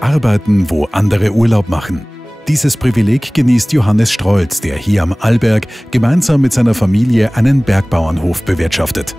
Arbeiten, wo andere Urlaub machen. Dieses Privileg genießt Johannes Strolz, der hier am Allberg gemeinsam mit seiner Familie einen Bergbauernhof bewirtschaftet.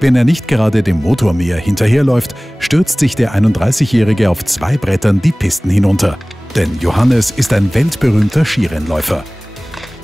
Wenn er nicht gerade dem Motormeer hinterherläuft, stürzt sich der 31-Jährige auf zwei Brettern die Pisten hinunter. Denn Johannes ist ein weltberühmter Skirennläufer.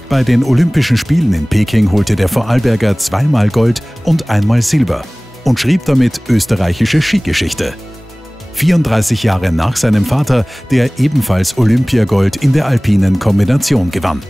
Bei den Olympischen Spielen in Peking holte der Vorarlberger zweimal Gold und einmal Silber und schrieb damit österreichische Skigeschichte. 34 Jahre nach seinem Vater, der ebenfalls Olympiagold in der alpinen Kombination gewann.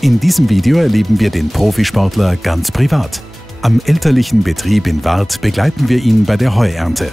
In diesem Video erleben wir den Profisportler ganz privat. Am elterlichen Betrieb in Wart begleiten wir ihn bei der Heuernte.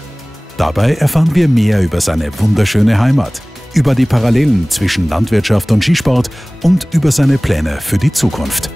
Dabei erfahren wir mehr über seine wunderschöne Heimat, über die Parallelen zwischen Landwirtschaft und Skisport und über seine Pläne für die Zukunft.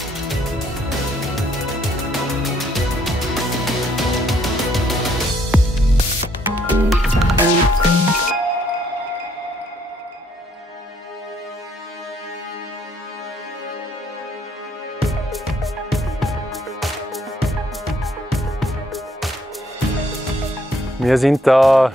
Wir sind da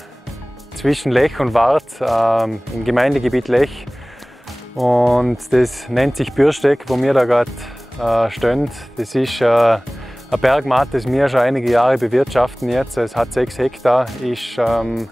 zwischen Lech und Wart ähm, im Gemeindegebiet Lech und das nennt sich Bürsteck, wo wir da gerade äh, stehen. Das ist äh, ein Bergmatt, das wir schon einige Jahre bewirtschaften jetzt. Es hat sechs Hektar, ist ähm,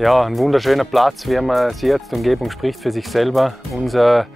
ja, ein wunderschöner Platz, wie man sieht. Die Umgebung spricht für sich selber. Unser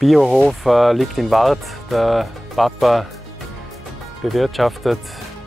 Biohof äh, liegt in Wart. Der Papa bewirtschaftet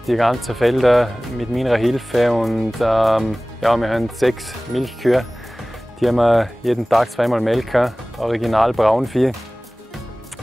die ganzen Felder mit meiner Hilfe und ähm, ja, wir haben sechs Milchkühe, die wir jeden Tag zweimal melken, original Braunvieh.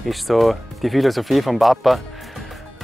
Ist so die Philosophie vom Papa,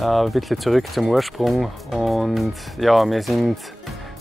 äh, ein bisschen zurück zum Ursprung und ja, wir sind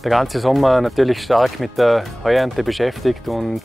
der ganze Sommer natürlich stark mit der Heuernte beschäftigt und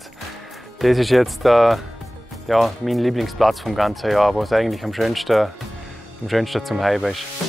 das ist jetzt äh, ja, mein Lieblingsplatz vom ganzen Jahr, wo es eigentlich am schönsten, am schönsten zum Heiben ist.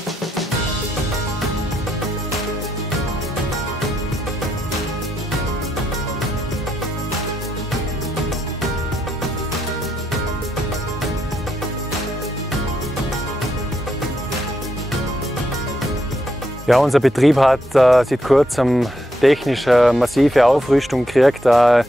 Ja, unser Betrieb hat äh, seit kurzem technisch eine massive Aufrüstung gekriegt. Äh,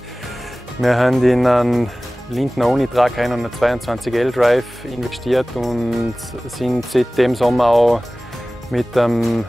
wir haben in einen Lindner Unitrack 122L Drive investiert und sind seit dem Sommer auch mit dem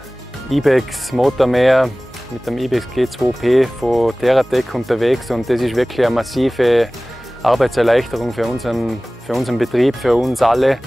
Ibex Motormeer, mit dem Ibex G2P von Terratec unterwegs und das ist wirklich eine massive Arbeitserleichterung für unseren, für unseren Betrieb, für uns alle.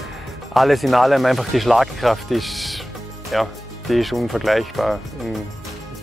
Alles in allem einfach die Schlagkraft ist ja, die ist unvergleichbar in,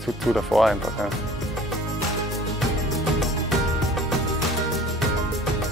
zu, zu davor einfach. Ja.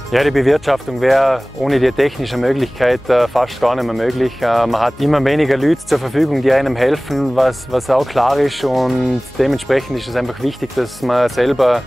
Ja, die Bewirtschaftung wäre ohne die technische Möglichkeit äh, fast gar nicht mehr möglich. Äh, man hat immer weniger Leute zur Verfügung, die einem helfen, was, was auch klar ist. Und dementsprechend ist es einfach wichtig, dass man selber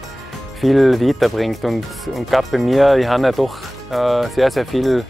viel weiterbringt. Und, und gerade bei mir, ich habe ja doch äh, sehr, sehr viel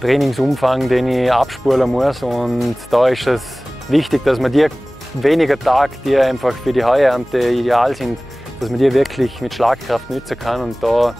Trainingsumfang, den ich abspulen muss. Und da ist es wichtig, dass man die weniger Tage, die einfach für die Heuernte ideal sind, dass man die wirklich mit Schlagkraft nutzen kann und da,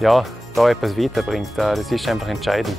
ja, da etwas weiterbringt. Das ist einfach entscheidend.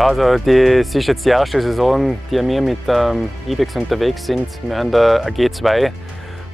Ja, also das ist jetzt die erste Saison, die wir mit ähm, Ibex unterwegs sind. Wir haben da eine G2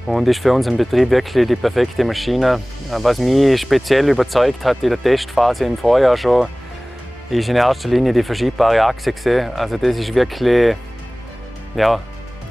und ist für unseren Betrieb wirklich die perfekte Maschine. Äh, was mich speziell überzeugt hat in der Testphase im Vorjahr schon, ist in erster Linie die verschiebbare Achse gesehen. Also das ist wirklich, ja,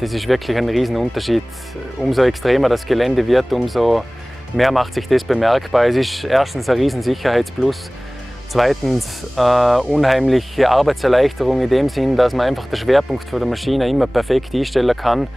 das ist wirklich ein Riesenunterschied. Umso extremer das Gelände wird, umso mehr macht sich das bemerkbar. Es ist erstens ein Riesensicherheitsplus. Zweitens äh, unheimliche Arbeitserleichterung in dem Sinn, dass man einfach den Schwerpunkt von der Maschine immer perfekt einstellen kann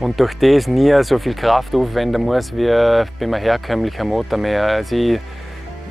und durch das nie so viel Kraft aufwenden muss wie bei einem herkömmlichen Motor mehr. Also ich,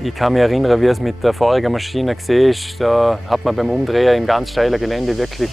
ich kann mich erinnern, wie es mit der vorigen Maschine gesehen ist. Da hat man beim Umdrehen im ganz steilen Gelände wirklich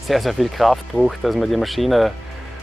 sehr, sehr viel Kraft gebraucht, dass man die Maschine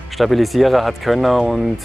stabilisieren hat können und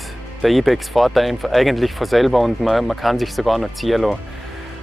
der Ibex fährt eigentlich von selber und man, man kann sich sogar noch ziehen lassen.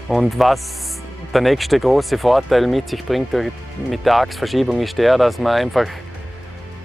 Und was der nächste große Vorteil mit sich bringt mit der Achsverschiebung ist der, dass man einfach,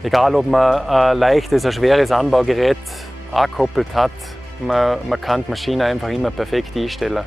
egal ob man ein leichtes, ein schweres Anbaugerät angekoppelt hat, man, man kann die Maschine einfach immer perfekt einstellen.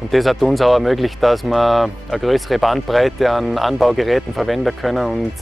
Und das hat uns auch ermöglicht, dass wir eine größere Bandbreite an Anbaugeräten verwenden können und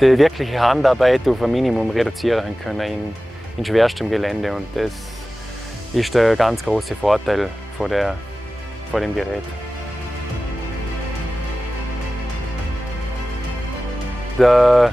die wirkliche Handarbeit auf ein Minimum reduzieren können in, in schwerstem Gelände. Und das ist der ganz große Vorteil von, der, von dem Gerät. Der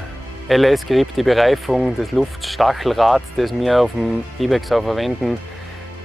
LS-Grip, die Bereifung, das Luftstachelrad, das wir auf dem Ibex auch verwenden,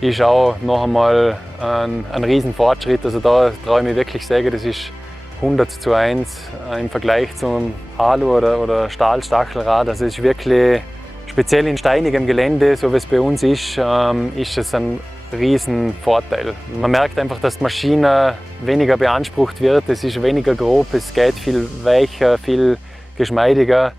ist auch noch einmal ein, ein Riesenfortschritt. Also da traue ich mich wirklich sagen, das ist 100 zu 1 äh, im Vergleich zum Alu- oder, oder Stahlstachelrad. Also es ist wirklich, speziell in steinigem Gelände, so wie es bei uns ist, ähm, ist es ein Riesenvorteil. Man merkt einfach, dass die Maschine weniger beansprucht wird, es ist weniger grob, es geht viel weicher, viel geschmeidiger.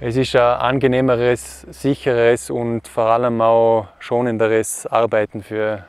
Es ist ein angenehmeres, sicheres und vor allem auch schonenderes Arbeiten für,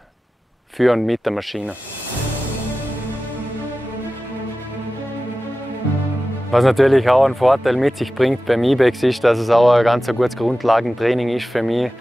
für und mit der Maschine. Was natürlich auch einen Vorteil mit sich bringt beim Ibex ist, dass es auch ein ganz gutes Grundlagentraining ist für mich,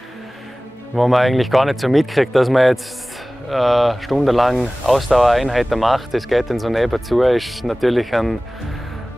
wo man eigentlich gar nicht so mitkriegt, dass man jetzt äh, stundenlang Ausdauereinheiten macht. Das geht dann so nebenzu, ist natürlich ein,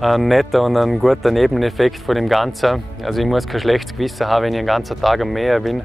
ein netter und ein guter Nebeneffekt von dem Ganzen. Also ich muss kein schlechtes Gewissen haben, wenn ich einen ganzen Tag am Meer bin.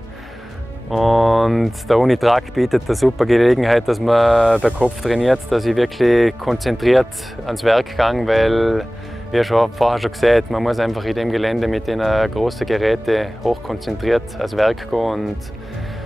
Und der Unitrack bietet eine super Gelegenheit, dass man den Kopf trainiert, dass ich wirklich konzentriert ans Werk gehe, weil wie schon vorher schon gesagt, man muss einfach in dem Gelände mit den großen Geräten hochkonzentriert ans Werk gehen und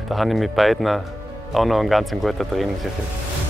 da habe ich mit beiden auch noch einen ganz guten Trainingseffekt.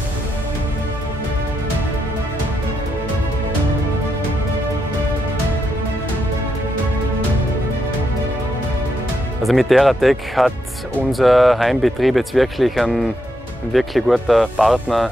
Also mit Teratec hat unser Heimbetrieb jetzt wirklich ein, ein wirklich guter Partner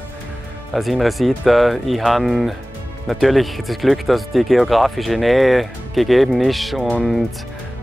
als Inresita. Ich habe natürlich das Glück, dass die geografische Nähe gegeben ist und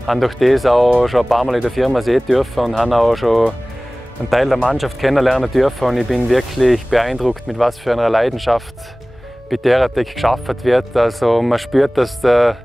habe durch das auch schon ein paar Mal in der Firma sehen dürfen und habe auch schon einen Teil der Mannschaft kennenlernen dürfen und ich bin wirklich beeindruckt, mit was für einer Leidenschaft bei Teratec geschaffen wird. Also man spürt, dass der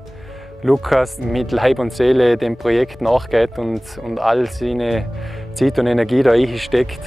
Lukas mit Leib und Seele dem Projekt nachgeht und, und all seine Zeit und Energie da einsteckt.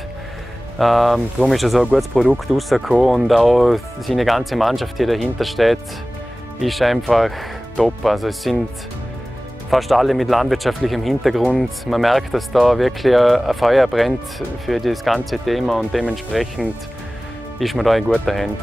Ähm, darum ist er so ein gutes Produkt rausgekommen und auch seine ganze Mannschaft, die dahinter steht, ist einfach top. Also es sind fast alle mit landwirtschaftlichem Hintergrund. Man merkt, dass da wirklich ein Feuer brennt für das ganze Thema und dementsprechend ist man da in guter Hand.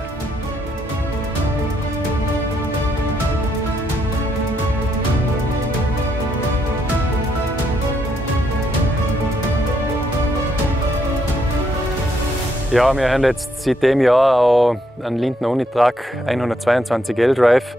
Ja, wir haben jetzt seit dem Jahr auch einen Lindner Unitrack 122 L-Drive.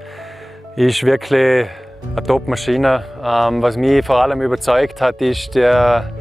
Ist wirklich eine Top-Maschine. Ähm, was mich vor allem überzeugt hat, ist der,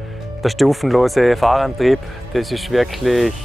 der stufenlose Fahrantrieb. Das ist wirklich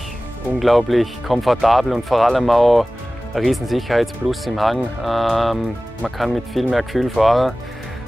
unglaublich komfortabel und vor allem auch ein riesen Sicherheitsplus im Hang. Ähm, man kann mit viel mehr Gefühl fahren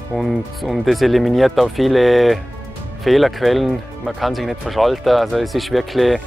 und, und das eliminiert auch viele Fehlerquellen. Man kann sich nicht verschalten. Also es ist wirklich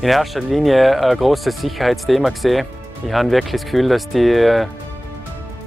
in erster Linie ein großes Sicherheitsthema gesehen. Ich habe wirklich das Gefühl, dass, die,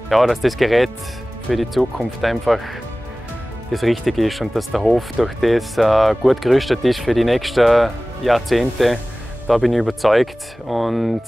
ja, dass das Gerät für die Zukunft einfach das Richtige ist und dass der Hof durch das äh, gut gerüstet ist für die nächsten Jahrzehnte. Da bin ich überzeugt. Und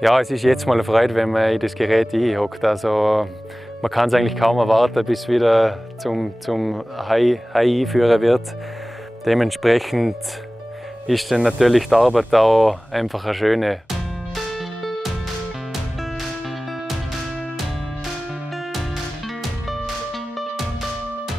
ja, es ist jetzt mal eine Freude, wenn man in das Gerät einhockt. Also man kann es eigentlich kaum erwarten, bis es wieder zum, zum High, High wird. Dementsprechend ist dann natürlich die Arbeit auch einfach eine schöne.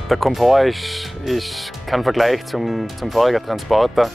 Der Komfort ist, ist kein Vergleich zum, zum vorigen Transporter.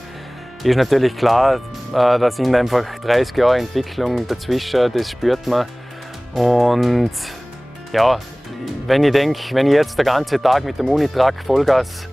Ist natürlich klar, äh, da sind einfach 30 Jahre Entwicklung dazwischen, das spürt man. Und ja, wenn ich denke, wenn ich jetzt den ganzen Tag mit dem Unitrack Vollgas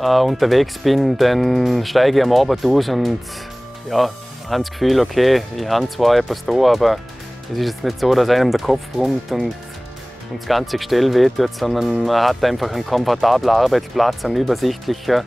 äh, unterwegs bin, dann steige ich am Abend aus und ja, habe das Gefühl, okay, ich habe zwar etwas da, aber es ist jetzt nicht so, dass einem der Kopf brummt und, und das ganze Gestell wehtut, sondern man hat einfach einen komfortablen Arbeitsplatz, einen übersichtlichen,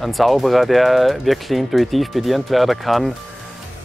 einen sauberer, der wirklich intuitiv bedient werden kann.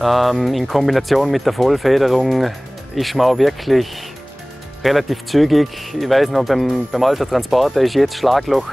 Ähm, in Kombination mit der Vollfederung ist man auch wirklich relativ zügig. Ich weiß noch, beim, beim Alter Transporter ist jetzt Schlagloch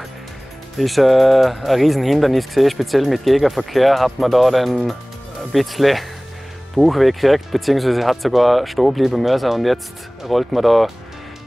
ist äh, ein Riesenhindernis gesehen, speziell mit Gegenverkehr hat man da dann ein bisschen Buchweg gekriegt, beziehungsweise hat sogar stehen bleiben müssen und jetzt rollt man da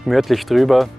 gemütlich drüber.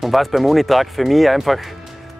Und was beim Unitrack für mich einfach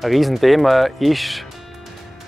ein Riesenthema ist,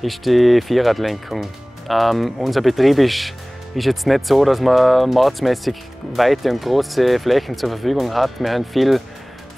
ist die Vierradlenkung. Ähm, unser Betrieb ist, ist jetzt nicht so, dass man mordsmäßig weite und große Flächen zur Verfügung hat. Wir haben viel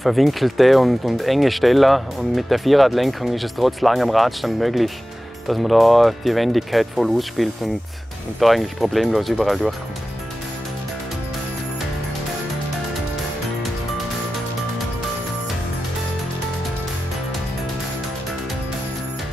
verwinkelte und, und enge Steller und mit der Vierradlenkung ist es trotz langem Radstand möglich, dass man da die Wendigkeit voll ausspielt und, und da eigentlich problemlos überall durchkommt.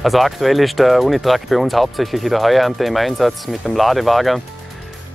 Also aktuell ist der Unitrack bei uns hauptsächlich in der Heuernte im Einsatz mit dem Ladewagen.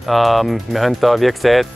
Ähm, wir haben da, wie gesagt,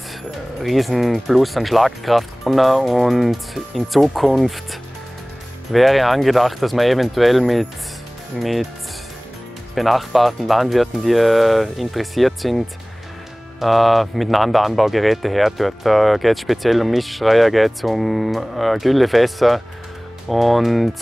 riesen Plus an Schlagkraft und in Zukunft wäre angedacht, dass man eventuell mit, mit benachbarten Landwirten, die interessiert sind, äh, miteinander Anbaugeräte hertut. Da geht es speziell um Mischstreuer, geht es um äh, Güllefässer und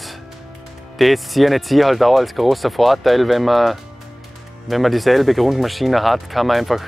das sehe ich halt auch als großer Vorteil, wenn man, wenn man dieselbe Grundmaschine hat, kann man einfach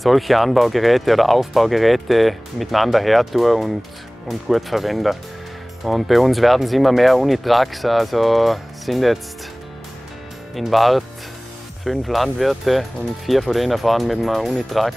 solche Anbaugeräte oder Aufbaugeräte miteinander hertun und, und gut verwenden. Und bei uns werden es immer mehr Unitracks, also sind jetzt in Wart fünf Landwirte und vier von denen fahren mit einem Unitrack.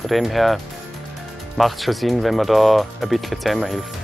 Von dem her macht es schon Sinn, wenn man da ein bisschen zusammenhilft.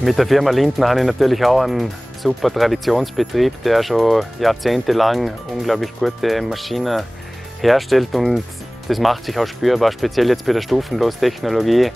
Mit der Firma Lindner habe ich natürlich auch einen super Traditionsbetrieb, der schon jahrzehntelang unglaublich gute Maschinen herstellt und das macht sich auch spürbar. Speziell jetzt bei der Stufenlos-Technologie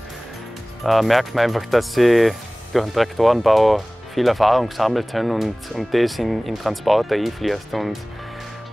äh, merkt man einfach, dass sie durch den Traktorenbau viel Erfahrung gesammelt haben und, und das in, in Transporter einfließt. Und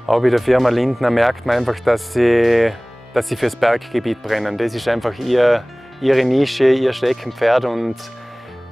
auch bei der Firma Lindner merkt man einfach, dass sie, dass sie fürs Berggebiet brennen. Das ist einfach ihr, ihre Nische, ihr Steckenpferd und,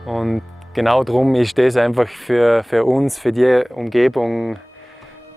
und genau darum ist das einfach für, für uns, für die Umgebung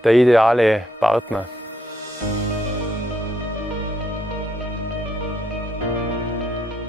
der ideale Partner.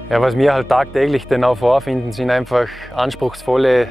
Ja, was wir halt tagtäglich dann auch vorfinden, sind einfach anspruchsvolle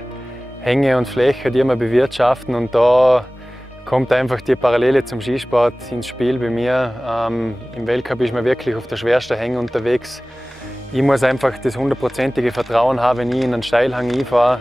Hänge und Flächen, die wir bewirtschaften. Und da kommt einfach die Parallele zum Skisport ins Spiel bei mir. Ähm, Im Weltcup ist man wirklich auf der schwersten Hänge unterwegs. Ich muss einfach das hundertprozentige Vertrauen haben, wenn ich in einen Steilhang einfahre,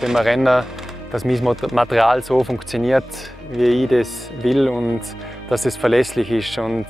beim Rennen, dass mein Material so funktioniert, wie ich das will und dass es verlässlich ist. Und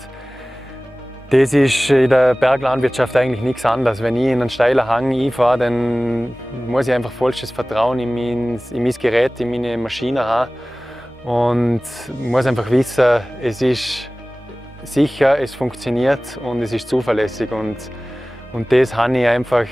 das ist in der Berglandwirtschaft eigentlich nichts anderes. Wenn ich in einen steilen Hang einfahre, dann muss ich einfach vollstes Vertrauen in mein, in mein Gerät, in meine Maschine haben und muss einfach wissen, es ist sicher, es funktioniert und es ist zuverlässig. Und und das habe ich einfach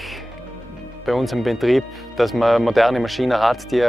bei uns im Betrieb, dass man moderne Maschinen hat, die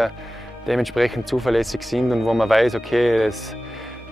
dementsprechend zuverlässig sind und wo man weiß, okay, das,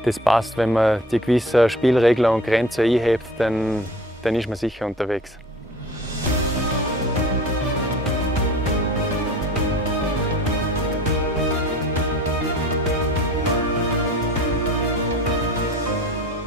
das passt, wenn man die gewissen Spielregeln und Grenzen einhebt, dann, dann ist man sicher unterwegs.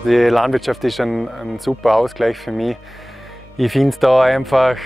Die Landwirtschaft ist ein, ein super Ausgleich für mich. Ich finde da einfach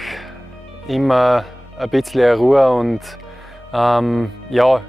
immer ein bisschen Ruhe und ähm, ja,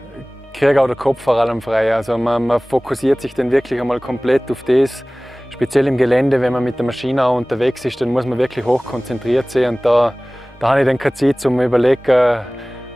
kriege auch den Kopf vor allem frei. Also man, man, fokussiert sich dann wirklich einmal komplett auf das. Speziell im Gelände, wenn man mit der Maschine auch unterwegs ist, dann muss man wirklich hoch konzentriert sein und da, da habe ich dann keine Zeit zum Überlegen,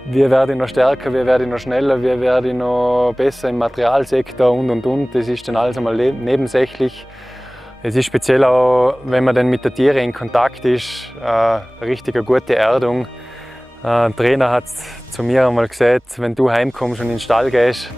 wie werde ich noch stärker, wie werde ich noch schneller, wie werde ich noch besser im Materialsektor und und und. Das ist dann alles einmal nebensächlich. Es ist speziell auch, wenn man dann mit den Tieren in Kontakt ist, eine richtig gute Erdung. Ein Trainer hat zu mir einmal gesagt, wenn du heimkommst und in den Stall gehst,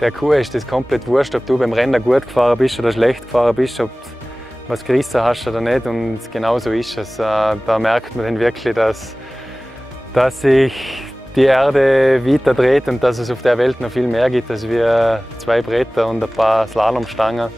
der Kuh ist das komplett wurscht, ob du beim Rennen gut gefahren bist oder schlecht gefahren bist, ob du was gerissen hast oder nicht. Und genau so ist es. Äh, da merkt man dann wirklich, dass, dass sich die Erde weiter dreht und dass es auf der Welt noch viel mehr gibt als wir zwei Bretter und ein paar Slalomstangen.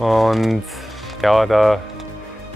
Und ja, da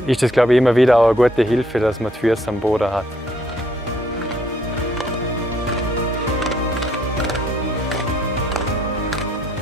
ist das, glaube ich, immer wieder auch eine gute Hilfe, dass man die Füße am Boden hat.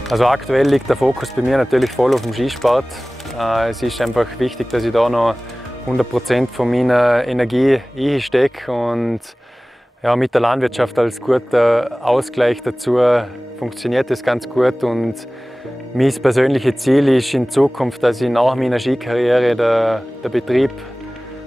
Also aktuell liegt der Fokus bei mir natürlich voll auf dem Skisport. Äh, es ist einfach wichtig, dass ich da noch 100% von meiner Energie einstecke und ja, mit der Landwirtschaft als guter Ausgleich dazu funktioniert das ganz gut und mein persönliches Ziel ist in Zukunft, dass ich nach meiner Skikarriere der, der Betrieb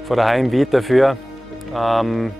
von daheim weiterführe. Ähm,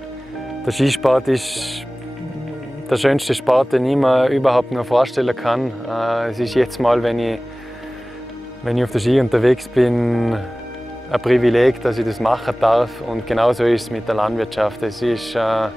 der Skisport ist der schönste Sport, den ich mir überhaupt nur vorstellen kann. Äh, es ist jetzt mal, wenn ich, wenn ich auf der Ski unterwegs bin, ein Privileg, dass ich das machen darf. Und genauso ist es mit der Landwirtschaft. Es ist, äh,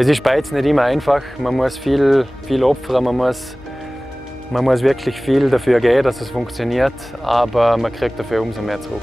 es ist beides nicht immer einfach. Man muss viel, viel opfern, man muss, man muss wirklich viel dafür geben, dass es funktioniert. Aber man kriegt dafür umso mehr zurück.